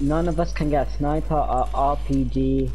none of us can get sniper or RPG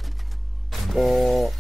or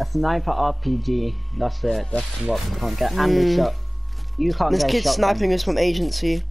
a sniper RPG. That's it. That's what we can't get. And the Mm. shot. You can't This get kid's shotgun. sniping us from agency.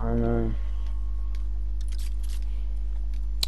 I know.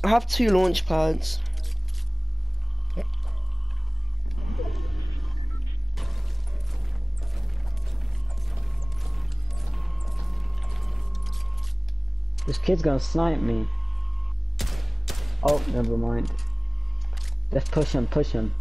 I have two launch pads. This kid's gonna snipe me. Oh, never mind. Let's push him, push him.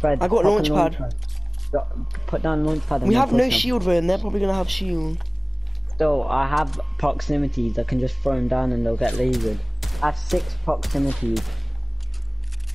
Fred, I got pop a launch pad. Go- Put down launch pad. and We have no him. shield and they're probably gonna have shield. So I have proximities. I can just throw them down and they'll get lasered. I have six proximities.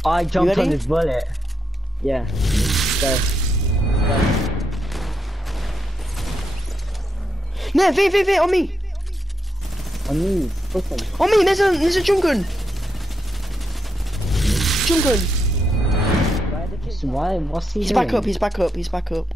I jumped on his bullet. Yeah. Go. No, wait, wait, wait, on me! Me. Push him. On me, there's a, there's a Jungun! Jungun! Why? What's he He's doing? back up, he's back up, he's back up.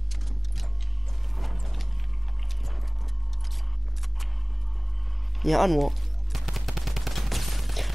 Yeah, and what?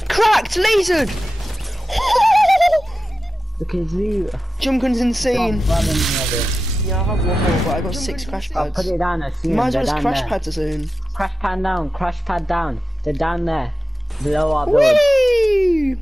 Cracked! Lasered! Look at you. Jungun's insane. Grab him with it. Yeah, I have one more, but I got six crash pads. I'll pads. put it down. I see Might him. as They're well down crash there. pads his own. Crash pad down. Crash pad down. They're down there. Below our build. Whee!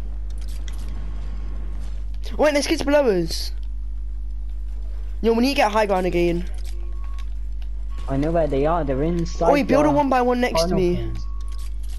Wait, this kid's below us. Yo, we need to get high ground again. I know where they are. They're inside. Oh, we build a one by one next to me. thing.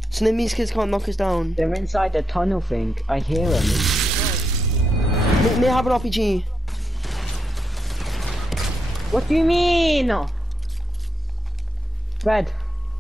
So then these kids can't knock us down. They're inside the tunnel thing. I hear them. May, may I have an RPG? What do you mean? Red.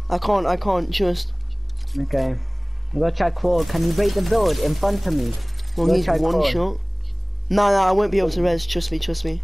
I can't, I can't, just. Okay. I'm gonna try crawl. Can you break the build in front of me? Well, Go he's one crawl. shot. Nah, nah, I won't be able to res, trust me, trust me.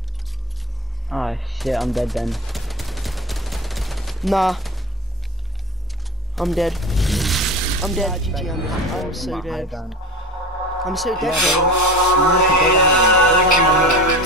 Oh shit, I'm dead then. Nah. I'm dead. I'm dead, GG, I'm, I'm so dead. I'm so dead, bro.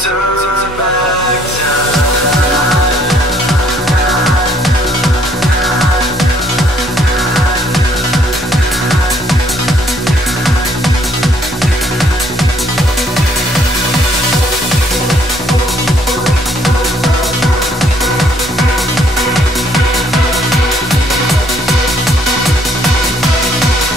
Turn back time.